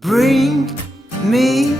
Bring me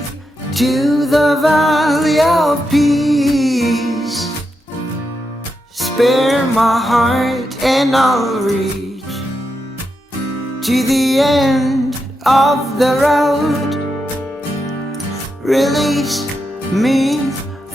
to the valley of peace. Spare my heart and I'll reach to the end of the road. Release me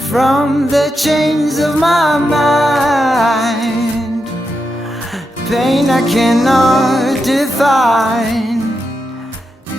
from the chains of my mind. Pain I cannot define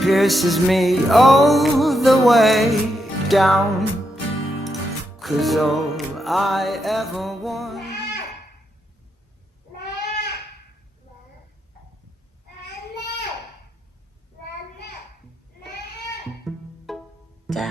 pierces me all the way down. Cause all I ever want. จ้า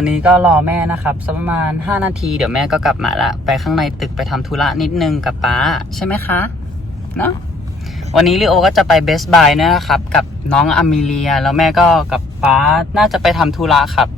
อนนี้ก็รอแม่นะครับสักประมาณ 5 นาทีเดี๋ยวแม่ก็กลับมาละไปข้างในตึกไปทำธุระนิดนึงกับป้าใช่ไหมคะเนอะวันนี้ลิโอก็จะไปเบสบายนะครับ กับน้องอามิเลีย แล้วแม่ก็กับป้าน่าจะไปทำธุระครับ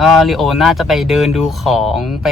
ก็ลิโอน่าจะไปเดินดูของไป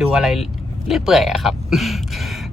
ดูอะไรเรื่อยเปื่อยอะครับ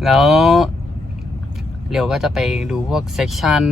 แล้วเรียวก็จะไปดูพวกเซกชัน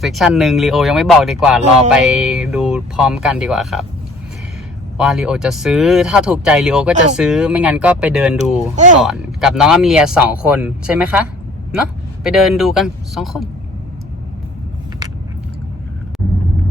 เซกชันหนึ่งลีโอยังไม่บอกดีกว่ารอไปดูพร้อมกันดีกว่าครับ ว่าลีโอจะซื้อถ้าถูกใจลีโอก็จะซื้อไม่งั้นก็ไปเดินดูก่อน กับน้องอามิเลียสองคนใช่ไหมคะเนาะไปเดินดูกันสองคน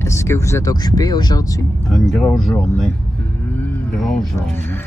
Est-ce que vous êtes occupé aujourd'hui? Une grosse journée. Hmm. Grosse journée.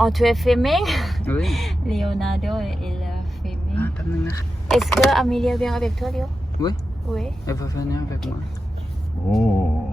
Oh, tu es filming Oui. Leonardo il est filming อ่าแป๊บนึงนะคะ Est-ce que Amelia vient avec toi, Léo Oui. Oui. Elle va venir avec moi. Oh.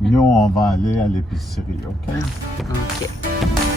Nous, on va aller à l'épicerie, OK? Ok.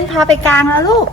นท์พาไปกลางแล้วลูก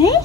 นี่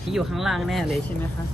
ที่อยู่ข้างล่างแน่เลยใช่ไหมคะ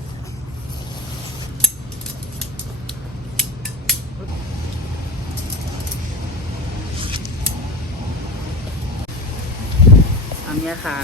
อันเนี้ค่ะ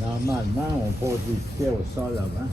Normalement, on pose les pieds au sol avant.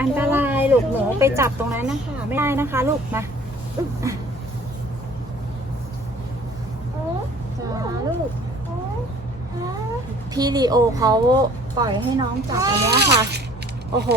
อันตรายลูกหนูไปจับตรงนั้นนะคะ ไม่ได้นะคะลูกมาจ้าลูกพี่ลีโอเขาปล่อยให้น้องจับอันเนี้ยค่ะ โอ้โห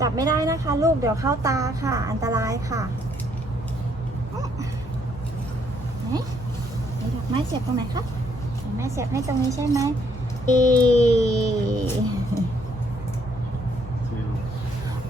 จับไม่ได้นะคะ ลูกเดี๋ยวเข้าตาค่ะ อันตรายค่ะไหนไหนดอกไม้เสียบตรงไหนครั แม่เสียบให้ตรงนี้ใช่ไหมอี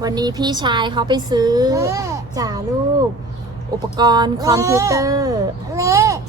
วันนี้พี่ชายเขาไปซื้อจ่าลูก อุปกรณ์คอมพิวเตอร์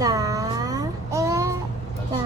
จ๋าจ๋า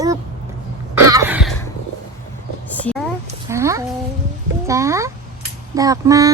อึบเสียจ๋าจ๋าดอกไม้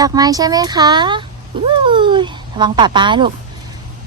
ดอกไม้ใช่ไหมคะระวังป่าป้าลูก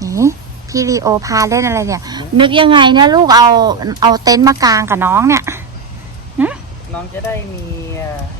นี่พี่ลีโอพาเล่นอะไรเนี่ย นึกยังไงเนี่ยลูกเอาเอาเต็นท์มากางกับน้องเนี่ยน้องจะได้มี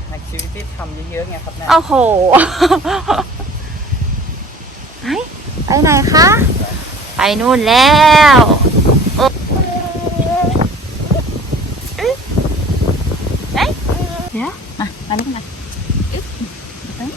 แอคทิวิตี้ทำเยอะๆไงครับแม่โอ้โหไปไปไหนคะ ไปนู่นแล้วโอ้เอ๊ะเอ๊ะเดี๋ยวมามาลูกมาอึ๊บเอ๊ะ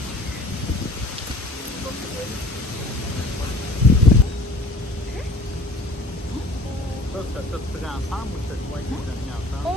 Ça, c'est tout pris ensemble ou c'est toi qui les as mis ensemble?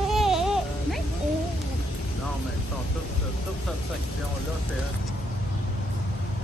Non, mais ils sont toutes, euh, toute cette section-là, c'est elle. Ah, c'est comme ça. je Oui. pense, c'est propre.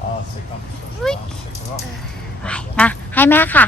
มาให้แม่ค่ะ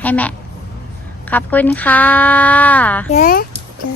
ให้แม่ ขอบคุณค่ะเจ๊เจ๊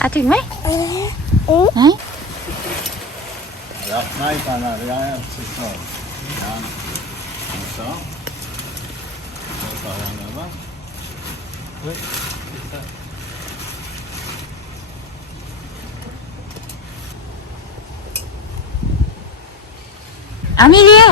อะถึงไหมเฮ้ย La fenêtre en arrière, c'est ça. Regarde. Comme ça. Ça, ça va en avant. Oui, c'est ça. อามิเลีย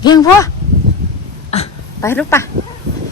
เพียงพออะไปลูกปะ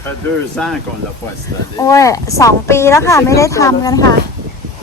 Ça fait deux ans qu'on l'a pas installé. โอ้ยสองปีแล้วค่ะ ไม่ได้ทำกันค่ะ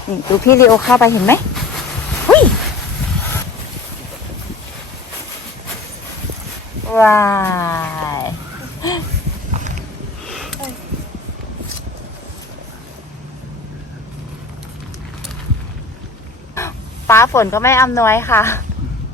นี่ดูพี่ลีโอเข้าไปเห็นไหมหุ้ยว้ายฟ้าฝนก็ไม่อำนวยค่ะ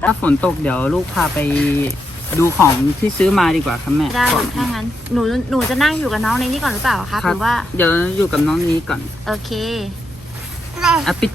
ถ้าฝนตกเดี๋ยวลูกพาไปดูของที่ซื้อมาดีกว่าครับแม่ได้ของถ้างั้นหนูหนูจะนั่งอยู่กับน้องในนี้ก่อนหรือเปล่าคะครัหรือว่า เดี๋ยวอยู่กับน้องนี้ก่อน โอเคอะปิด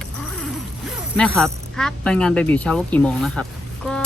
แม่ครับ ครับ ไปงานเบบีชาวกี่โมงนะครับ ก็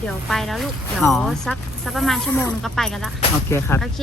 เดี๋ยวไปแล้วลูก เดี๋ยวอ๋อสักสักประมาณชั่วโมงนึงก็ไปกันละ โอเคครับ โอเค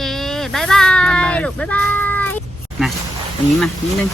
บายบาบ๊ายบายยลูกบายบายมาตรงนี้มานิดนึง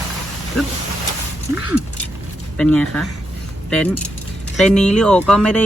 อึ๊บอืมเป็นไงคะ เต็นท์ เต็นท์นี้ลิโอก็ไม่ได้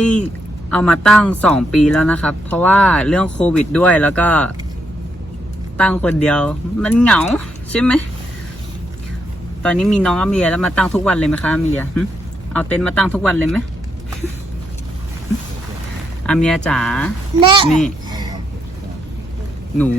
เอามาตั้งสองปีแล้วนะครับ เพราะว่าเรื่องโควิดด้วยแล้วก็ตั้งคนเดียว มันเหงาใช่ไหม ตอนนี้มีน้องอาเมียแล้วมาตั้งทุกวันเลยไหมคะอาเมียหึเอาเต็นท์มาตั้งทุกวันเลยไหมอาเมียจ๋า นี่ หนู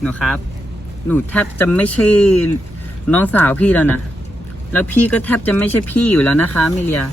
หนูครับ หนูแทบจะไม่ใช่น้องสาวพี่แล้วนะ แล้วพี่ก็แทบจะไม่ใช่พี่อยู่แล้วนะคะมิเลีย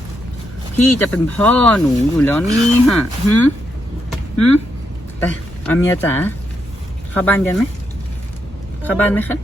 พี่จะเป็นพ่อหนูอยู่แล้วนี่ฮะหืมหืมแต่อาเมียจ๋าเข้าบ้านกันไหมเข้าบ้านไหมคะ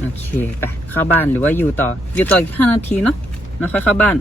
โอเคไปเข้าบ้านหรือว่าอยู่ต่อ อยู่ต่ออีกห้านาทีเนาะแล้วค่อยเข้าบ้าน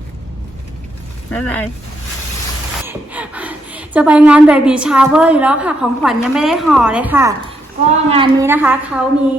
บ๊ายบายจะไปงานเบบีชาเวอร์อยู่แล้วค่ะ ของขวัญยังไม่ได้ห่อเลยค่ะ ก็งานนี้นะคะเขามี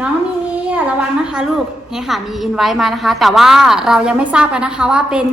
น้องมีเลียระวังนะคะลูกนี่ค่ะมีอินไว้มานะคะ แต่ว่าเรายังไม่ทราบกันนะคะว่าเป็น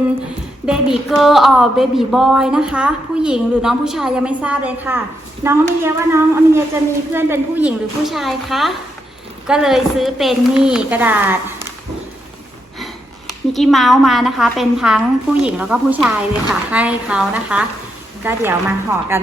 เบบีเกิร์ลออเบบีบอยนะคะ ผู้หญิงหรือน้องผู้ชายยังไม่ทราบเลยค่ะ น้องมิเลียว่าน้องมิเลียจะมีเพื่อนเป็นผู้หญิงหรือผู้ชายคะก็เลยซื้อเป็นนี่กระดาษมิกกี้เมาส์มานะคะ เป็นทั้งผู้หญิงแล้วก็ผู้ชายเลยค่ะ ให้เขานะคะ ก็เดี๋ยวมาห่อกัน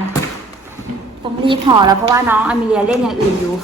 ต้องรีบห่อแล้วเพราะว่าน้องอเมิเลียเล่นอย่างอื่นอยู่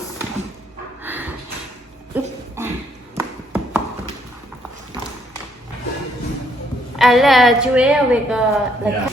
Alors, tu es avec euh, la Yeah.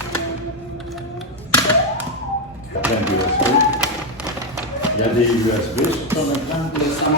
Plein d'USB. Il y a des USB sur ton écran pour l'instant?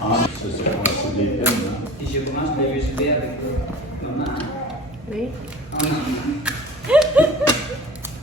Ah, c'est ça, ouais, c'est des pins, hein. Si je commence le USB avec maman. Oui.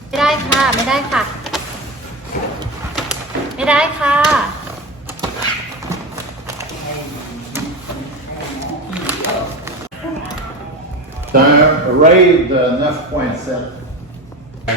ไม่ได้ค่ะ ไม่ได้ค่ะ ไม่ได้ค่ะ un RAID 9.7. Ah,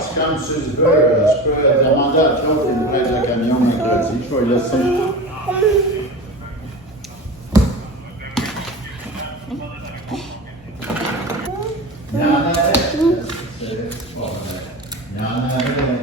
c'est comme si je veux, je peux demander à Claude qu'il nous prête le camion mercredi. Je vais laisser. Y en avait. C'est pas vrai. Il y en avait.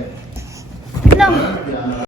Non. Il y en avait.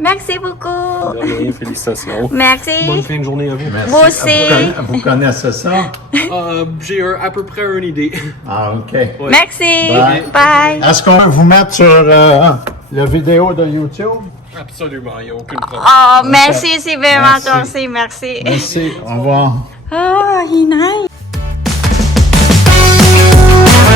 Merci beaucoup. De rien, félicitations. Merci. Bonne fin de journée à vous. Merci. Vous aussi. Vous, vous connaissez ça? Euh, j'ai à peu près une idée. Ah, OK. Merci. Bye. Est-ce qu'on peut vous mettre sur euh, la vidéo de YouTube? Absolument, il n'y a aucune problème. Oh, merci, c'est vraiment gentil, merci. Merci, au revoir. Ah, oh, nice.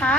คะ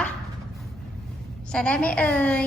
ใส่ได้ไหมเอ่ย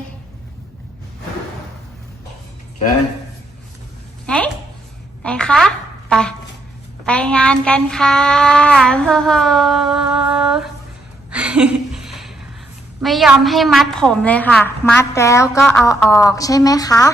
Okay. ไหนไหนคะ ไป ไปงานกันค่ะเฮ้อไม่ยอมให้มัดผมเลยค่ะ มัดแล้วก็เอาออกใช่ไหมคะ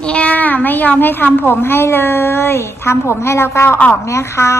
เนี่ยไม่ยอมให้ทำผมให้เลย ทำผมให้แล้วก็เอาออกเนี่ยค่ะ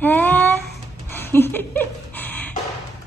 เฮ้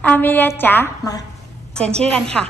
อามิเลียจ๋ามาเซ็นชื่อกันค่ะ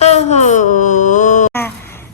โอ้โหอะ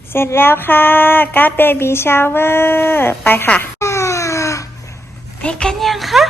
เสร็จแล้วค่ะการ์ดเบบี้ชาวเวอร์ไปค่ะอ่าไปกันยังคะ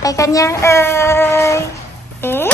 ไปกันยังเอ่ยเอ๊ะ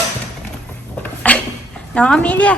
น้องอามิเลีย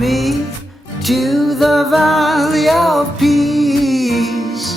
Bring of peace.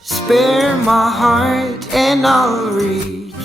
Spare my heart and I'll reach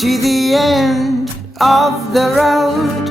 to the end of the road.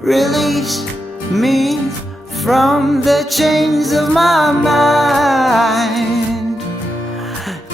Release me from the chains of my mind.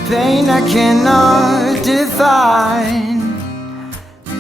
Pain I cannot define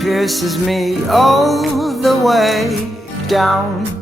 pierces me all the way down.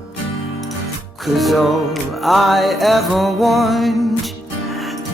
Cause all I ever want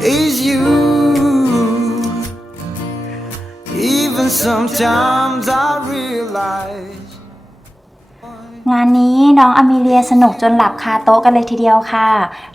is you. Even sometimes I realize. งานนี้น้องอเมเลียสนุกจนหลับคาโต๊ะกันเลยทีเดียวค่ะ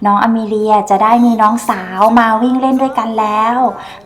น้องอเมเลียจะได้มีน้องสาวมาวิ่งเล่นด้วยกันแล้ว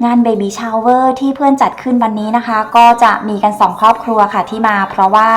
งานเบบี้ชาวเวอร์ที่เพื่อนจัดขึ้นวันนี้นะคะ ก็จะมีกันสองครอบครัวค่ะที่มา เพราะว่า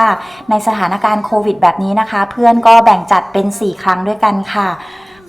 ในสถานการณ์โควิดแบบนี้นะคะ เพื่อนก็แบ่งจัดเป็น 4 ครั้งด้วยกันค่ะ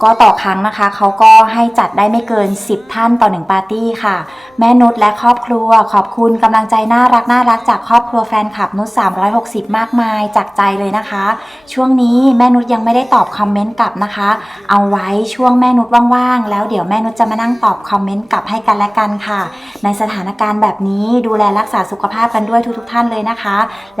ก็ต่อครั้งนะคะเขาก็ให้จัดได้ไม่เกิน 10 ท่านต่อ 1 ปาร์ตี้ค่ะ แม่นุชและครอบครัว ขอบคุณกำลังใจน่ารักน่ารักจากครอบครัวแฟนคลับนุช360 มากมายจากใจเลยนะคะ ช่วงนี้แม่นุชยังไม่ได้ตอบคอมเมนต์กลับนะคะ เอาไว้ช่วงแม่นุชว่างๆ แล้วเดี๋ยวแม่นุชจะมานั่งตอบคอมเมนต์กลับให้กันและกันค่ะ ในสถานการณ์แบบนี้ดูแลรักษาสุขภาพกันด้วยทุกๆ ท่านเลยนะคะ แ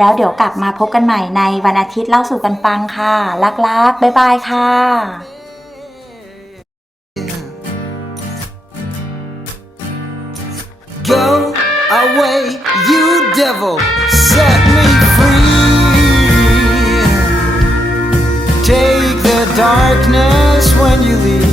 ล้วเดี๋ยวกลับมาพบกันใหม่ในวันอาทิตย์เล่าสู่กันฟังค่ะ รักๆบ๊ายบายค่ะ away, you devil, set me free. Take the darkness when you leave.